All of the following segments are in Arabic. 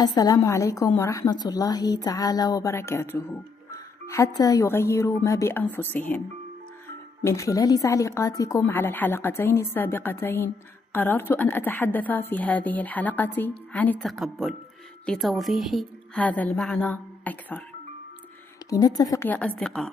السلام عليكم ورحمة الله تعالى وبركاته. حتى يغيروا ما بأنفسهم. من خلال تعليقاتكم على الحلقتين السابقتين قررت أن أتحدث في هذه الحلقة عن التقبل لتوضيح هذا المعنى أكثر. لنتفق يا أصدقاء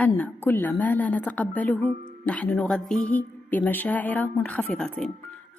أن كل ما لا نتقبله نحن نغذيه بمشاعر منخفضة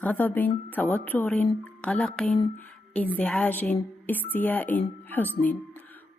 غضب توتر قلق إنزعاج استياء حزن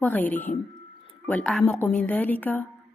وغيرهم. والأعمق من ذلك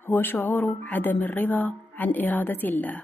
هو شعور عدم الرضا عن إرادة الله.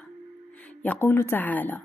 يقول تعالى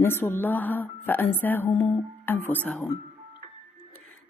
نسوا الله فأنساهم أنفسهم.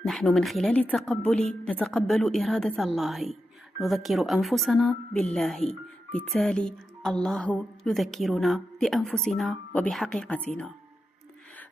نحن من خلال التقبل نتقبل إرادة الله. نذكر أنفسنا بالله. بالتالي الله يذكرنا بأنفسنا وبحقيقتنا.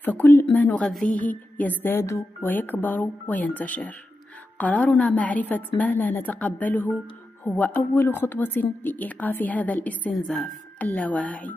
فكل ما نغذيه يزداد ويكبر وينتشر. قرارنا معرفة ما لا نتقبله هو أول خطوة لإيقاف هذا الاستنزاف اللاواعي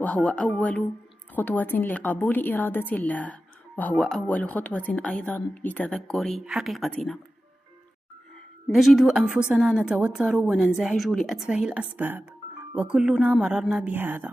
وهو أول خطوة لقبول إرادة الله وهو أول خطوة أيضا لتذكر حقيقتنا. نجد أنفسنا نتوتر وننزعج لأتفه الأسباب وكلنا مررنا بهذا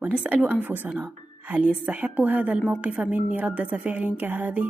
ونسأل أنفسنا هل يستحق هذا الموقف مني ردة فعل كهذه؟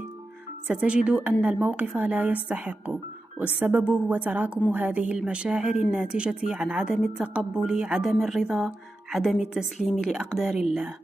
ستجد أن الموقف لا يستحق والسبب هو تراكم هذه المشاعر الناتجة عن عدم التقبل، عدم الرضا، عدم التسليم لأقدار الله.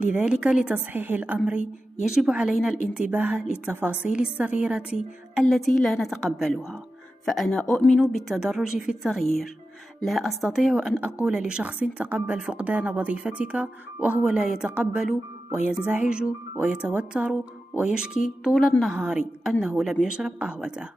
لذلك لتصحيح الأمر يجب علينا الانتباه للتفاصيل الصغيرة التي لا نتقبلها، فأنا أؤمن بالتدرج في التغيير. لا أستطيع أن أقول لشخص تقبل فقدان وظيفتك وهو لا يتقبل وينزعج ويتوتر ويشكي طول النهار أنه لم يشرب قهوته.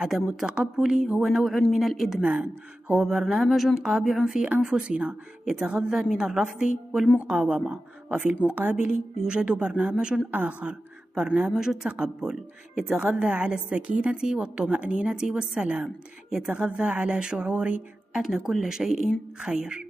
عدم التقبل هو نوع من الإدمان هو برنامج قابع في أنفسنا يتغذى من الرفض والمقاومة وفي المقابل يوجد برنامج آخر برنامج التقبل. يتغذى على السكينة والطمأنينة والسلام. يتغذى على شعور أن كل شيء خير.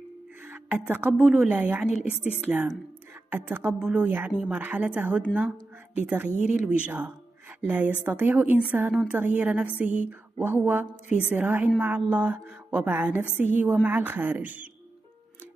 التقبل لا يعني الاستسلام. التقبل يعني مرحلة هدنة لتغيير الوجهة. لا يستطيع إنسان تغيير نفسه وهو في صراع مع الله ومع نفسه ومع الخارج.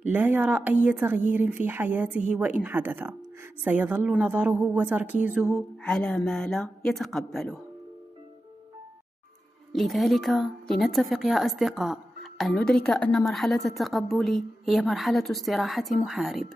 لا يرى أي تغيير في حياته وإن حدث. سيظل نظره وتركيزه على ما لا يتقبله. لذلك لنتفق يا أصدقاء أن ندرك أن مرحلة التقبل هي مرحلة استراحة محارب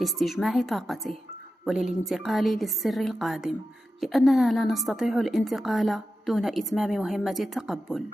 لاستجماع طاقته وللانتقال للسر القادم لأننا لا نستطيع الانتقال دون إتمام مهمة التقبل.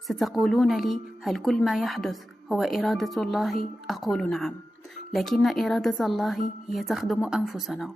ستقولون لي هل كل ما يحدث هو إرادة الله؟ أقول نعم. لكن إرادة الله هي تخدم أنفسنا.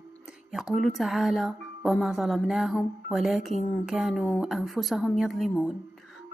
يقول تعالى وما ظلمناهم ولكن كانوا أنفسهم يظلمون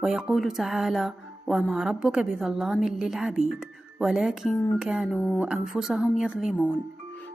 ويقول تعالى وما ربك بظلام للعبيد ولكن كانوا أنفسهم يظلمون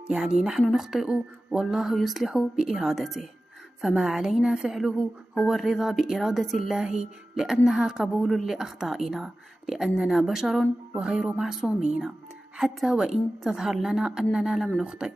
يعني نحن نخطئ والله يصلح بإرادته. فما علينا فعله هو الرضا بإرادة الله لأنها قبول لأخطائنا لأننا بشر وغير معصومين. حتى وإن تظهر لنا أننا لم نخطئ.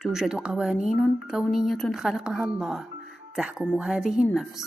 توجد قوانين كونية خلقها الله تحكم هذه النفس.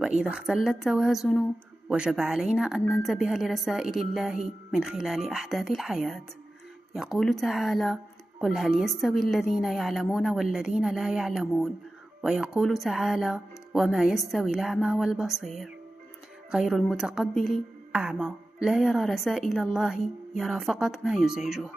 وإذا اختل التوازن وجب علينا أن ننتبه لرسائل الله من خلال أحداث الحياة. يقول تعالى قل هل يستوي الذين يعلمون والذين لا يعلمون؟ ويقول تعالى وما يستوي الأعمى والبصير. غير المتقبل أعمى لا يرى رسائل الله يرى فقط ما يزعجه.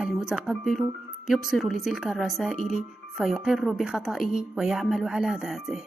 المتقبل يبصر لتلك الرسائل فيقر بخطئه ويعمل على ذاته.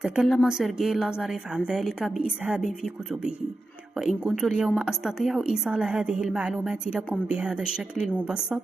تكلم سيرجي لازاريف عن ذلك بإسهاب في كتبه. وإن كنت اليوم أستطيع إيصال هذه المعلومات لكم بهذا الشكل المبسط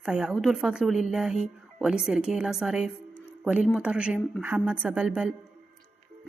فيعود الفضل لله ولسيرجي لازاريف وللمترجم محمد سبلبل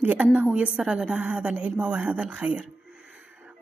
لأنه يسر لنا هذا العلم وهذا الخير.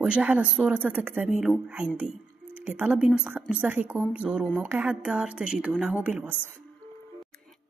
وجعل الصورة تكتمل عندي. لطلب نسخكم زوروا موقع الدار تجدونه بالوصف.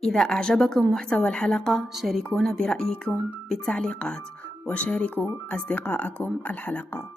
إذا أعجبكم محتوى الحلقة شاركونا برأيكم بالتعليقات وشاركوا أصدقائكم الحلقة.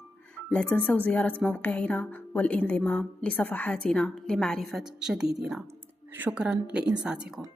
لا تنسوا زيارة موقعنا والانضمام لصفحاتنا لمعرفة جديدنا. شكرا لإنصاتكم.